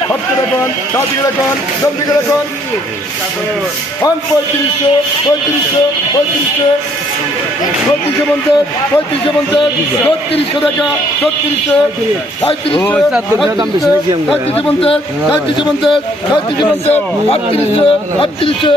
হাত কেটে কন কাজ কেটে কন জলদি কেটে কন পঁয়ত্রিশশো পঁয়ত্রিশশো পঁয়ত্রিশশো পঁয়ত্রিশশো পঞ্চাশ পঁয়ত্রিশশো পঞ্চাশ ছত্রিশশো টাকা ছত্রিশশো সাঁত্রিশশো সাঁত্রিশশো পঞ্চাশ সাঁত্রিশশো পঞ্চাশ সাঁত্রিশশো পঞ্চাশ আটত্রিশশো আটত্রিশশো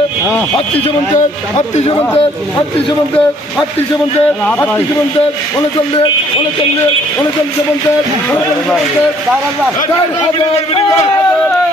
আটত্রিশশো পঞ্চাশ আটত্রিশশো পঞ্চাশ আটত্রিশশো পঞ্চাশ আটত্রিশশো পঞ্চাশ আটত্রিশশো পঞ্চাশ উনচল্লিশ উনচল্লিশ উনচল্লিশশো পঞ্চাশ উনচল্লিশশো পঞ্চাশ চার হাজার চার হাজার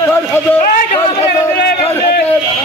চার হাজার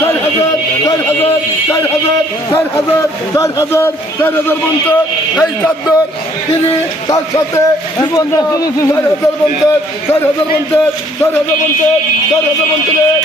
চার হাজার চার হাজার চার হাজার চার হাজার চার হাজার চার হাজার পঞ্চাশ এই চাদ্দর তিনি তার সাথে চার হাজার পঞ্চাশ চার হাজার পঞ্চাশ চার হাজার পঞ্চাশ চার হাজার পঞ্চাশ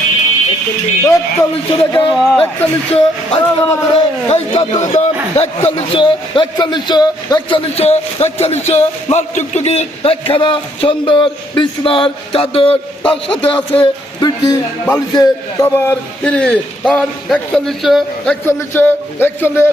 একচল্লিশশো টাকা একচল্লিশশো। আজকে আমাদের এই চাদ্দর দাম একচল্লিশশো একচল্লিশশো একচল্লিশশো একচল্লিশশো লাল টুকটুকি একখানা সুন্দর বিছনার চাদর তার সাথে আছে দুইটি বালিশের কভার। তিনি তার একচল্লিশশো একচল্লিশশো একচল্লিশ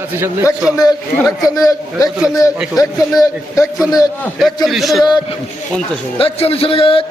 একচল্লিশ একচল্লিশ একচল্লিশ একচল্লিশ একচল্লিশ একচল্লিশ একচল্লিশ টাকা এক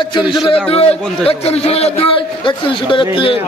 একচল্লিশ টাকা দুই একচল্লিশ টাকা দুই একচল্লিশ টাকা তিন।